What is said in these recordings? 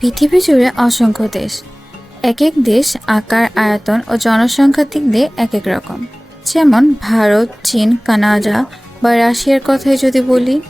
পৃথিবী জুড়ে অসংখ্য দেশ। এক এক দেশ, আকার, আয়তন ও জনসংখ্যার দিক দিয়ে এক এক রকম। যেমন ভারত, চীন, কানাডা বা রাশিয়ার কথাই যদি বলি।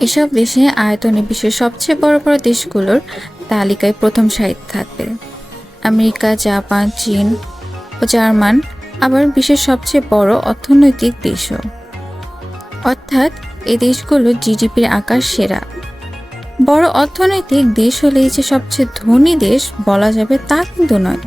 এসব দেশে আয়তনে বিশ্বের সবচেয়ে বড় বড় দেশগুলোর তালিকায় প্রথম সারিতে থাকবে। আমেরিকা, জাপান, চীন ও জার্মান আবার বিশ্বের সবচেয়ে বড় অর্থনৈতিক দেশও। অর্থাৎ এই দেশগুলো জিডিপির আকার সেরা। বড় অর্থনৈতিক দেশ হলেই যে সবচেয়ে ধনী দেশ বলা যাবে তা কিন্তু নয়।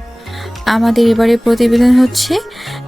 আমাদের এবারে প্রতিবেদন হচ্ছে,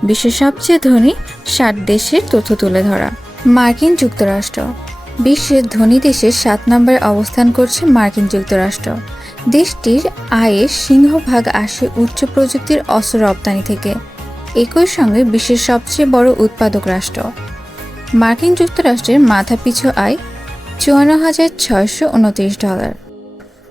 বিশ্বের সবচেয়ে ধনী ষাট দেশের তথ্য তুলে ধরা। মার্কিন যুক্তরাষ্ট্র। বিশ্বের ধনী দেশের সাত নম্বরে অবস্থান করছে মার্কিন যুক্তরাষ্ট্র। দেশটির আয়ের সিংহভাগ আসে উচ্চ প্রযুক্তির অস্ত্র রপ্তানি থেকে। একই সঙ্গে বিশ্বের সবচেয়ে বড় উৎপাদক রাষ্ট্র। মার্কিন যুক্তরাষ্ট্রের মাথাপিছু আয় চুয়ান্ন হাজার ছয়শো উনত্রিশ ডলার।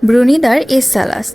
ব্রুনিদার এস সালাস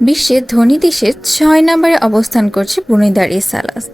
বিশ্বের ধনী দেশের ছয় নম্বরে অবস্থান করছে বুনিদার ইস সালাস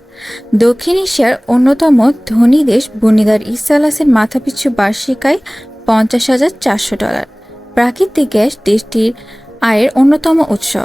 দক্ষিণ এশিয়ার অন্যতম ধনী দেশ ব্রুনিদার ইস সালাসের মাথাপিছু বার্ষিক আয় পঞ্চাশ হাজার চারশো ডলার। প্রাকৃতিক গ্যাস দেশটির আয়ের অন্যতম উৎস।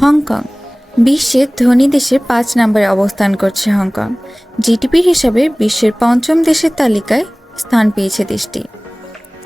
হংকং। বিশ্বের ধনী দেশের পাঁচ নম্বরে অবস্থান করছে হংকং। জিডিপির হিসাবে বিশ্বের পঞ্চম দেশের তালিকায় স্থান পেয়েছে দেশটি।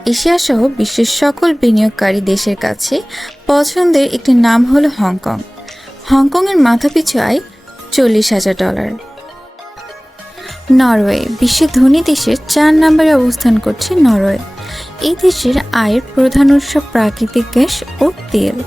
এশিয়া সহ বিশ্বের সকল বিনিয়োগকারী দেশের কাছে পছন্দের একটি নাম হলো হংকং। হংকংয়ের মাথাপিছু আয় চল্লিশ হাজার ডলার। নরওয়ে, বিশ্বের ধনী দেশের চার নম্বরে অবস্থান করছে নরওয়ে। এই দেশের আয়ের প্রধান উৎস প্রাকৃতিক গ্যাস ও তেল।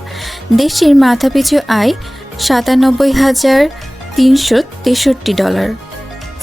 দেশের মাথাপিছু আয় সাতানব্বই হাজার তিনশো তেষট্টি ডলার।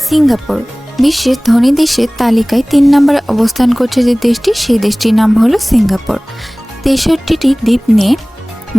সিঙ্গাপুর বিশ্বের ধনী দেশের তালিকায় তিন নম্বরে অবস্থান করছে যে দেশটি, সেই দেশটির নাম হলো সিঙ্গাপুর। তেষট্টিটি দ্বীপ নিয়ে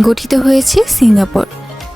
গঠিত হয়েছে সিঙ্গাপুর।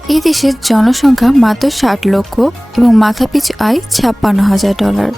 এই দেশের জনসংখ্যা মাত্র ষাট লক্ষ এবং মাথাপিছু আয় ছাপ্পান্ন হাজার ডলার।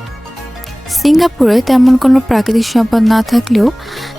সিঙ্গাপুরে তেমন কোনো প্রাকৃতিক সম্পদ না থাকলেও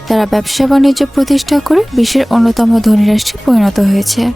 তারা ব্যবসা বাণিজ্য প্রতিষ্ঠা করে বিশ্বের অন্যতম ধনী রাষ্ট্রে পরিণত হয়েছে।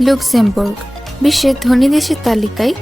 লুক্সেমবুর্গ। বিশ্বের ধনী দেশের তালিকায়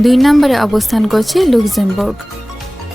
দুই নম্বরে অবস্থান করছে লুক্সেমবুর্গ।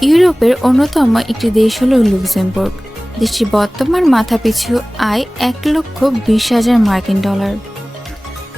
ইউরোপের অন্যতম একটি দেশ হল লুক্সেমবুর্গ। দেশটির বর্তমান মাথাপিছু আয় এক লক্ষ বিশ হাজার মার্কিন ডলার।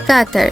কাতার।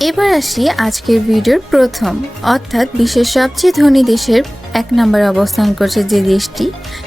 এবার আসি আজকের ভিডিওর প্রথম। অর্থাৎ বিশ্বের সবচেয়ে ধনী দেশের এক নম্বরে অবস্থান করছে যে দেশটি,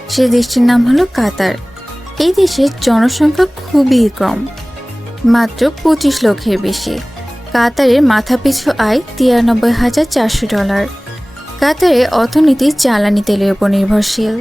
সে দেশটির নাম হলো কাতার। এই দেশের জনসংখ্যা খুবই কম, মাত্র পঁচিশ লক্ষের বেশি। কাতারের মাথাপিছু আয় তিরানব্বই হাজার চারশো ডলার। কাতারে অর্থনীতি জ্বালানি তেলের উপর নির্ভরশীল।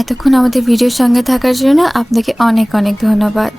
এতক্ষণ আমাদের ভিডিওর সঙ্গে থাকার জন্য আপনাকে অনেক অনেক ধন্যবাদ।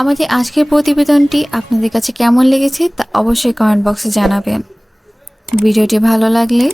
আমাদের আজকের প্রতিবেদনটি আপনাদের কাছে কেমন লেগেছে তা অবশ্যই কমেন্ট বক্সে জানাবেন। ভিডিওটি ভালো লাগলে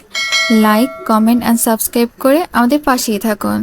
লাইক কমেন্ট অ্যান্ড সাবস্ক্রাইব করে আমাদের পাশেই থাকুন।